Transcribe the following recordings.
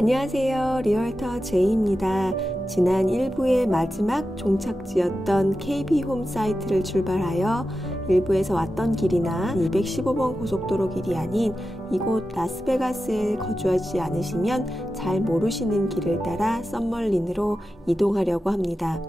안녕하세요. Realtor 제이입니다. 지난 1부의 마지막 종착지였던 KB 홈 사이트를 출발하여 1부에서 왔던 길이나 215번 고속도로 길이 아닌 이곳 라스베가스에 거주하지 않으시면 잘 모르시는 길을 따라 썸멀린으로 이동하려고 합니다.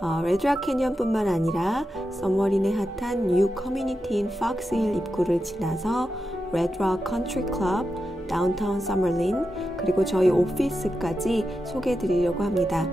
어, 레드락 캐년뿐만 아니라 썸머린의 핫한 new 커뮤니티인 팍스힐 입구를 지나서 레드락 컨트리 클럽, 다운타운 서머린, 그리고 저희 오피스까지 소개해 드리려고 합니다.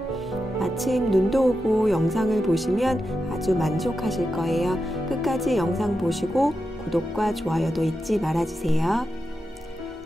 마침 눈도 오고 영상을 보시면 아주 만족하실 거예요. 끝까지 영상 보시고 구독과 좋아요도 잊지 말아주세요.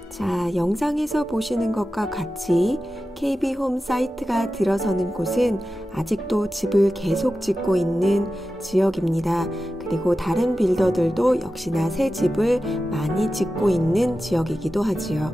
자, 영상에서 보시는 것과 같이 KB 홈 사이트가 들어서는 곳은 아직도 집을 계속 짓고 있는 지역입니다. 그리고 다른 빌더들도 역시나 새 집을 많이 짓고 있는 지역이기도 하지요.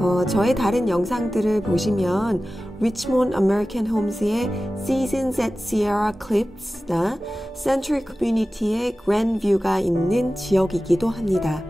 어, 저의 다른 영상들을 보시면 Richmond American Homes의 Seasons at Sierra Cliffs나 Century Community의 Grand View가 있는 지역이기도 합니다.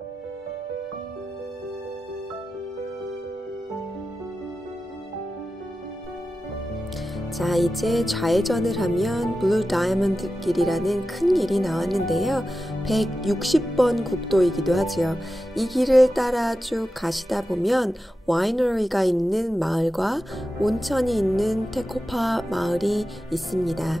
자, 이제 좌회전을 하면 블루 다이아몬드 길이라는 큰 길이 나왔는데요. 160번 국도이기도 하지요. 이 길을 따라 쭉 가시다 보면 와이너리가 있는 마을과 온천이 있는 테코파 마을이 있습니다.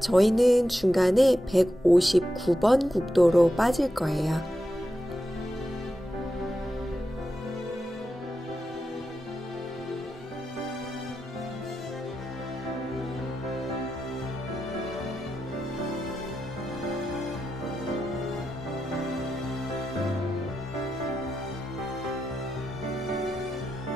저희는 중간에 159번 국도로 빠질 거예요.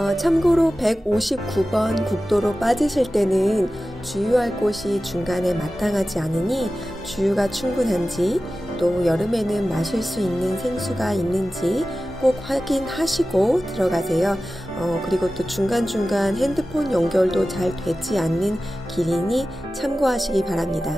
어, 참고로 159번 국도로 빠지실 때는 주유할 곳이 중간에 마땅하지 않으니 주유가 충분한지 또 여름에는 마실 수 있는 생수가 있는지 꼭 확인하시고 들어가세요. 어, 그리고 또 중간중간 핸드폰 연결도 잘 되지 않는 길이니 참고하시기 바랍니다.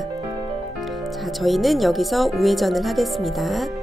자, 저희는 여기서 우회전을 하겠습니다.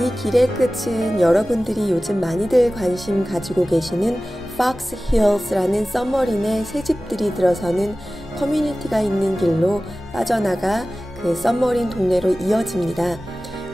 이 길의 끝은 여러분들이 요즘 많이들 관심 가지고 계시는 Fox Hills라는 썸머린의 새 집들이 들어서는 커뮤니티가 있는 길로 빠져나가 그 썸머린 동네로 이어집니다.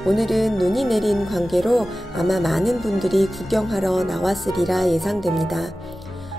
오늘은 눈이 내린 관계로 아마 많은 분들이 구경하러 나왔으리라 예상됩니다.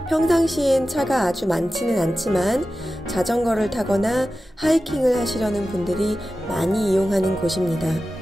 평상시엔 차가 아주 많지는 않지만 자전거를 타거나 하이킹을 하시려는 분들이 많이 이용하는 곳입니다.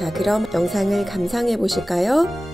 자, 그럼 영상을 감상해 보실까요?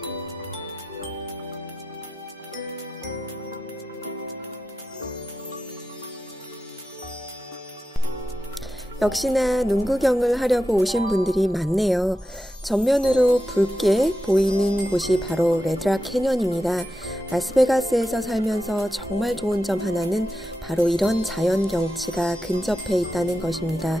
역시나 눈 구경을 하려고 오신 분들이 많네요. 전면으로 붉게 보이는 곳이 바로 레드락 캐년입니다. 라스베가스에서 살면서 정말 좋은 점 하나는 바로 이런 자연 경치가 근접해 있다는 것입니다.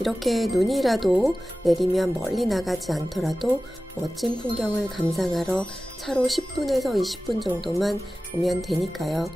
이렇게 눈이라도 내리면 멀리 나가지 않더라도 멋진 풍경을 감상하러 차로 10분에서 20분 정도만 오면 되니까요.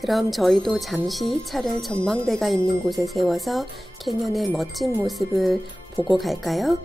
그럼 저희도 잠시 차를 전망대가 있는 곳에 세워서 캐년의 멋진 모습을 보고 갈까요?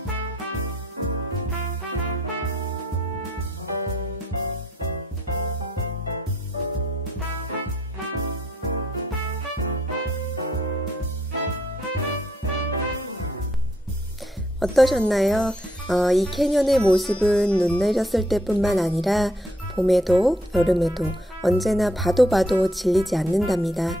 어떠셨나요? 어, 이 캐년의 모습은 눈 내렸을 때뿐만 아니라 봄에도 여름에도 언제나 봐도 봐도 질리지 않는답니다.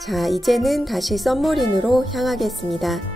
자, 이제는 다시 썸머린으로 향하겠습니다.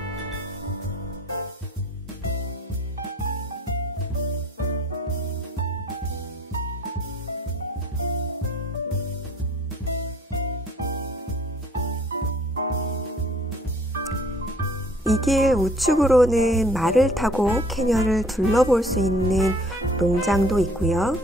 이 길 우측으로는 말을 타고 캐년을 둘러볼 수 있는 농장도 있고요.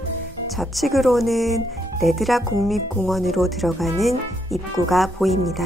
좌측으로는 레드락 국립공원으로 들어가는 입구가 보입니다.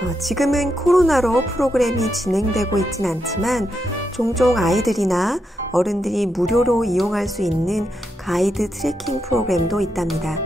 어, 지금은 코로나로 프로그램이 진행되고 있진 않지만 종종 아이들이나 어른들이 무료로 이용할 수 있는 가이드 트레킹 프로그램도 있답니다.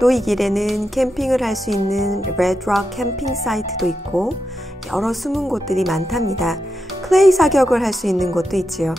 또 이 길에는 캠핑을 할 수 있는 레드락 캠핑 사이트도 있고 여러 숨은 곳들이 많답니다. 클레이 사격을 할 수 있는 곳도 있지요.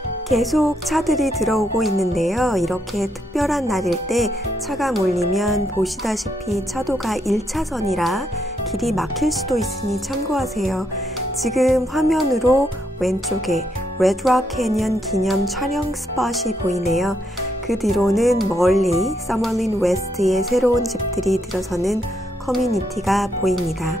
계속 차들이 들어오고 있는데요. 이렇게 특별한 날일 때 차가 몰리면 보시다시피 차도가 1차선이라 길이 막힐 수도 있으니 참고하세요. 지금 화면으로 왼쪽에 레드락 캐년 기념 촬영 spot이 보이네요. 그 뒤로는 멀리 서머린 웨스트의 새로운 집들이 들어서는 커뮤니티가 보입니다.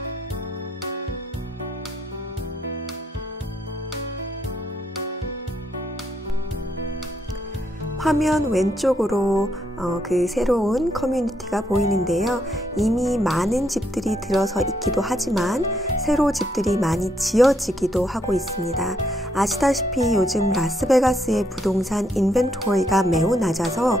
화면 왼쪽으로 어, 그 새로운 커뮤니티가 보이는데요. 이미 많은 집들이 들어서 있기도 하지만 새로 집들이 많이 지어지기도 하고 있습니다. 아시다시피 요즘 라스베가스의 부동산 인벤토리가 매우 낮아서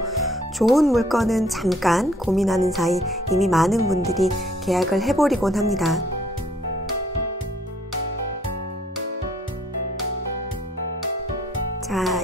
좋은 물건은 잠깐 고민하는 사이 이미 많은 분들이 계약을 해버리곤 합니다.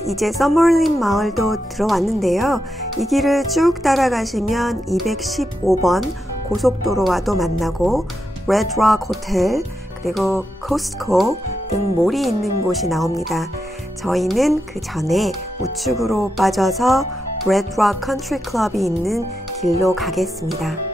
이제 서머린 마을도 들어왔는데요. 이 길을 쭉 따라가시면 215번 고속도로와도 만나고 레드락 호텔 그리고 코스코 등 mall이 있는 곳이 나옵니다. 저희는 그 전에 우측으로 빠져서 레드락 컨트리 클럽이 있는 길로 가겠습니다.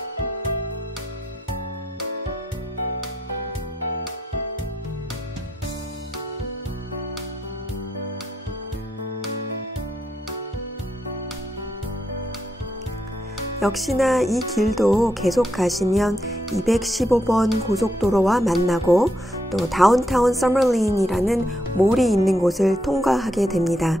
역시나 이 길도 계속 가시면 215번 고속도로와 만나고 또 다운타운 서머린이라는 몰이 있는 곳을 통과하게 됩니다.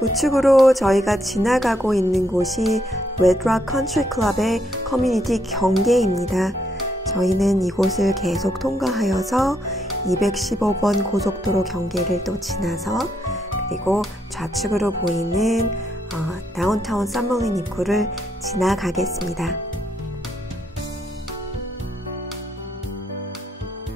우측으로 저희가 지나가고 있는 곳이 레드락 컨트리 클럽의 커뮤니티 경계입니다. 저희는 이곳을 계속 통과하여서 215번 고속도로 경계를 또 지나서 그리고 좌측으로 보이는 어, 다운타운 썸머린 입구를 지나가겠습니다.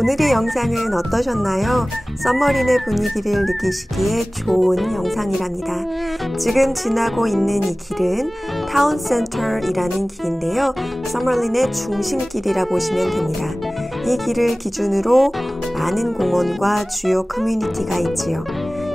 오늘의 영상은 어떠셨나요? 썸머린의 분위기를 느끼시기에 좋은 영상이랍니다. 지금 지나고 있는 이 길은 타운센터이라는 길인데요. 썸머린의 중심길이라 보시면 됩니다. 이 길을 기준으로 많은 공원과 주요 커뮤니티가 있지요.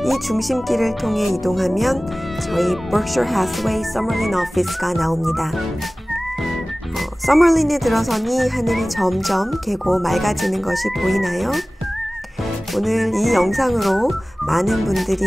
이 중심길을 통해 이동하면 저희 Berkshire Hathaway Summerlin 오피스가 나옵니다. 서멀린에 들어서니 하늘이 점점 개고 맑아지는 것이 보이나요? 오늘 이 영상으로 많은 분들이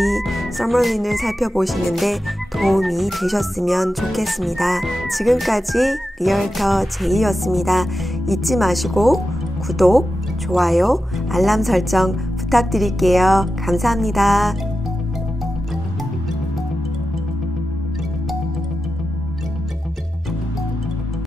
서멀린을 살펴보시는데 도움이 되셨으면 좋겠습니다. 지금까지 리얼터 제이였습니다. 잊지 마시고 구독, 좋아요, 알람 설정 부탁드릴게요. 감사합니다.